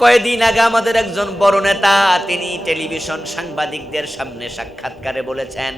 কয়েকদিন আগে আমাদের একজন বড় নেতা, তিনি টেলিভিশন সাংবাদিকদের সামনে সাক্ষাৎকারে বলেছেন,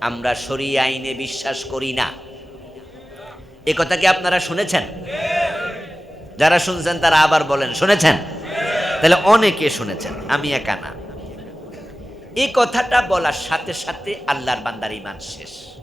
আমরা সরিয়ে আইনে বিশ্বাস করি না। এ কথা কি আপনারা শুনেছেন? যারা শুনছেন তারা আবার বলেন, শুনেছেন? তাহলে অনেকে শুনেছেন, আমি একা না। এই কথাটা বলার সাথে সাথে আল্লাহর বান্দার ইমান শেষ।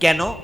কেন?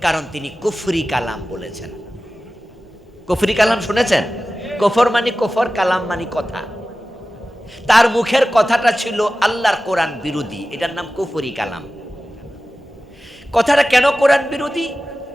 কারণ তিনি কুফরি কালাম বলেছেন। কুফরি কালাম শুনেছেন? কফর মানে কফর, কালাম মানে কথা। তার মুখের কথাটা ছিল আল্লাহর কোরআন বিরোধী, এটার নাম কুফরি কালাম। কথাটা কেন কোরআন বিরোধী?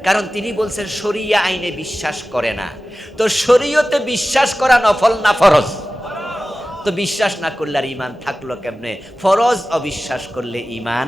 কারণ তিনি বলছেন, শরিয়া আইনে বিশ্বাস করে না। তো শরীয়তে বিশ্বাস করা নফল না ফরজ? তো বিশ্বাস না করলে আর ইমান থাকল কেমনে? ফরজ অবিশ্বাস করলে ইমান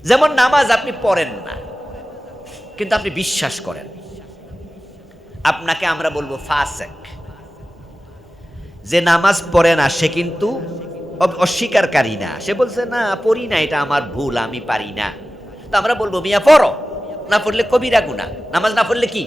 যেমন নামাজ আপনি পড়েন না কিন্তু আপনি বিশ্বাস করেন। আপনাকে আমরা বলব ফাসেক। যে নামাজ পড়ে না, সে কিন্তু অ- অস্বীকারকারী না। সে বলছে, না, পড়ি না, এটা আমার ভুল, আমি পারি না। তো আমরা বলব, মিয়া, পড়ো। না পড়লে কবিরা গুণা নামাজ না পড়লে কি?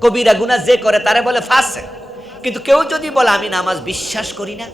কবিরা গুণা যে করে, তারে বলে ফাসেক। কিন্তু কেউ যদি বলে, আমি নামাজ বিশ্বাস করি না।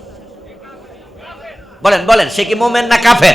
বলেন বলেন, সে কি মোমেন না কাফের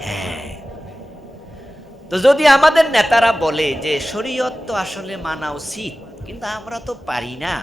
হ্যাঁ। তো যদি আমাদের নেতারা বলে যে শরীয়ত তো আসলে মানা উচিত, কিন্তু আমরা তো পারি না।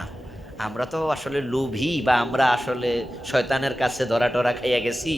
আমরা তো আসলে লোভী বা আমরা আসলে শয়তানের কাছে ধরা টরা খাইয়া গেছি।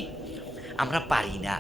আমরা পারি না।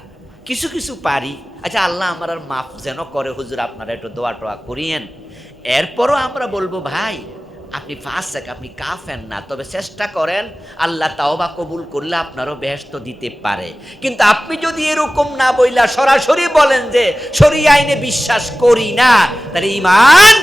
কিছু কিছু পারি। আচ্ছা আল্লাহ আমার আর মাফ যেন করে, হুজুর আপনারা একটু দোয়া টোয়া করিয়েন। এরপরও আমরা বলব, ভাই আপনি ফাঁসেক আপনি কাফেন না। তবে চেষ্টা করেন, আল্লাহ তাওবা কবুল করলে আপনারও বেহেস্ত দিতে পারে। কিন্তু আপনি যদি এরকম না বইলা সরাসরি বলেন যে সরি আইনে বিশ্বাস করি না, তাহলে ইমান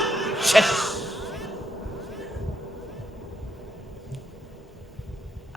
শেষ।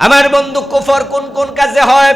আমার বন্ধু কুফর কোন কোন কাজে হয়?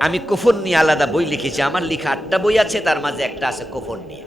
আমি কুফর নিয়ে আলাদা বই লিখেছি। আমার লেখা আটটা বই আছে, তার মাঝে একটা আছে কুফর নিয়ে।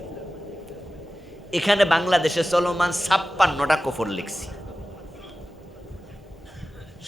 এখানে বাংলাদেশে চলমান ছাপ্পান্নটা কফর লিখছি।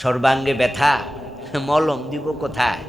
সর্বাঙ্গে ব্যথা, মলম দিব কোথায়?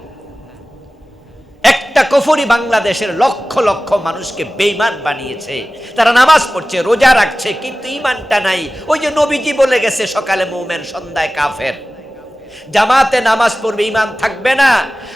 একটা কফরি বাংলাদেশের লক্ষ লক্ষ মানুষকে বেইমান বানিয়েছে। তারা নামাজ পড়ছে, রোজা রাখছে, কিন্তু ইমানটা নাই। ওই যে নবীজি বলে গেছে সকালে মৌমেন, সন্ধ্যায় কাফের। জামাতে নামাজ পড়বে ইমান থাকবে না।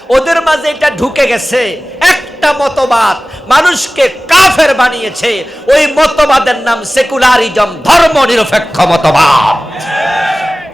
ওদের মাঝে এটা ঢুকে গেছে। একটা মতবাদ মানুষকে কাফের বানিয়েছে। ওই মতবাদের নাম সেকুলারিজম ধর্ম নিরপেক্ষ মতবাদ।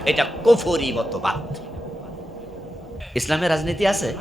এটা কুফরি মতবাদ। ইসলামের রাজনীতি আছে?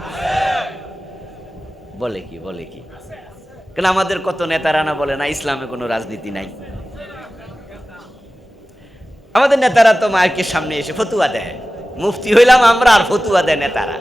বলে কি বলে কি? কেন আমাদের কত নেতারা না বলে না, ইসলামে কোনো রাজনীতি নাই? আমাদের নেতারা তো মায়ের সামনে এসে ফতুয়া দেয়। মুফতি হইলাম আমরা আর ফতুয়া দেয় নেতারা।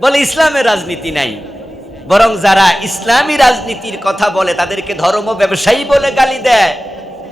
বলে ইসলামের রাজনীতি নাই। বরং যারা ইসলামী রাজনীতির কথা বলে তাদেরকে ধর্ম ব্যবসায়ী বলে গালি দেয়।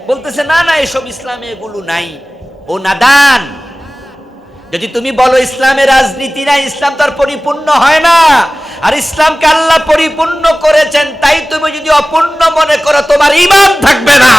বলতেছে, না না, এসব ইসলামে এগুলো নাই। ও নাদান। যদি তুমি বলো ইসলামের রাজনীতি নাই, ইসলাম তো আর পরিপূর্ণ হয় না। আর ইসলামকে আল্লাহ পরিপূর্ণ করেছেন, তাই তুমি যদি অপূর্ণ মনে করো, তোমার ইমান থাকবে না।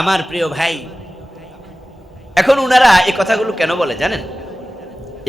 আমার প্রিয় ভাই, এখন উনারা এই কথাগুলো কেন বলে জানেন?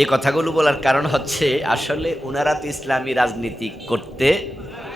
এই কথাগুলো বলার কারণ হচ্ছে আসলে উনারা তো ইসলামী রাজনীতি করতে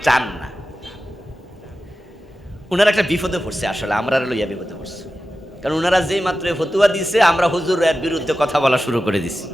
চান না। উনারা একটা বিপদে পড়ছে আসলে, আমরা লইয়া বিপদে পড়ছে। কারণ উনারা যেই মাত্র ফতুয়া দিছে, আমরা হুজুরের বিরুদ্ধে কথা বলা শুরু করে দিছি।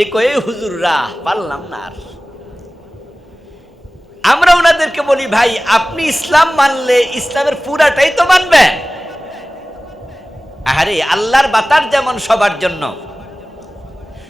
এ কয়ে হুজুররা, পারলাম না আর। আমরা ওনাদেরকে বলি, ভাই, আপনি ইসলাম মানলে ইসলামের পুরাটাই তো মানবেন। আরে আল্লাহর বাতার যেমন সবার জন্য,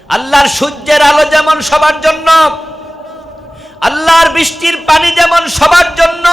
আল্লাহর সূর্যের আলো যেমন সবার জন্য, আল্লাহর বৃষ্টির পানি যেমন সবার জন্য,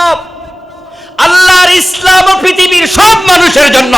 আল্লাহর ইসলাম ও পৃথিবীর সব মানুষের জন্য।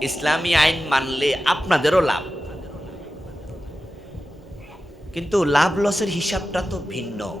ইসলামী আইন মানলে আপনাদেরও লাভ। কিন্তু লাভ লসের হিসাবটা তো ভিন্ন।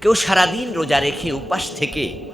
কেউ সারাদিন রোজা রেখে উপাস থেকে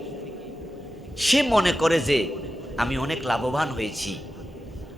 সে মনে করে যে আমি অনেক লাভবান হয়েছি।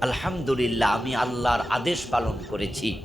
আলহামদুলিল্লাহ, আমি আল্লাহর আদেশ পালন করেছি।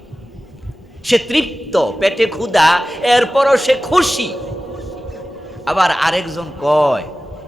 সে তৃপ্ত, পেটে ক্ষুধা, এরপরও সে খুশি। আবার আরেকজন কয়,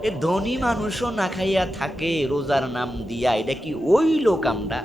এ ধনী মানুষও না খাইয়া থাকে রোজার নাম দিয়া, এটা কি ওই লোক আমরা?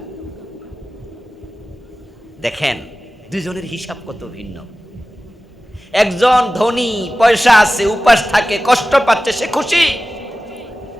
দেখেন, দুজনের হিসাব কত ভিন্ন। একজন ধনী, পয়সা আছে, উপাস থাকে, কষ্ট পাচ্ছে, সে খুশি।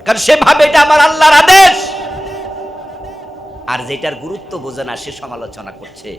কারণ সেভাবে এটা আমার আল্লাহর আদেশ। আর যেটার গুরুত্ব বোঝে না, সে সমালোচনা করছে।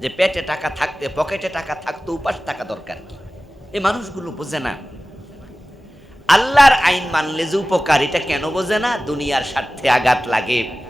যে পেটে টাকা থাকতে, পকেটে টাকা থাকতে উপাস টাকা দরকার কি? এ মানুষগুলো বোঝে না। আল্লাহর আইন মানলে যে উপকার, এটা কেন বোঝে না? দুনিয়ার স্বার্থে আঘাত লাগে।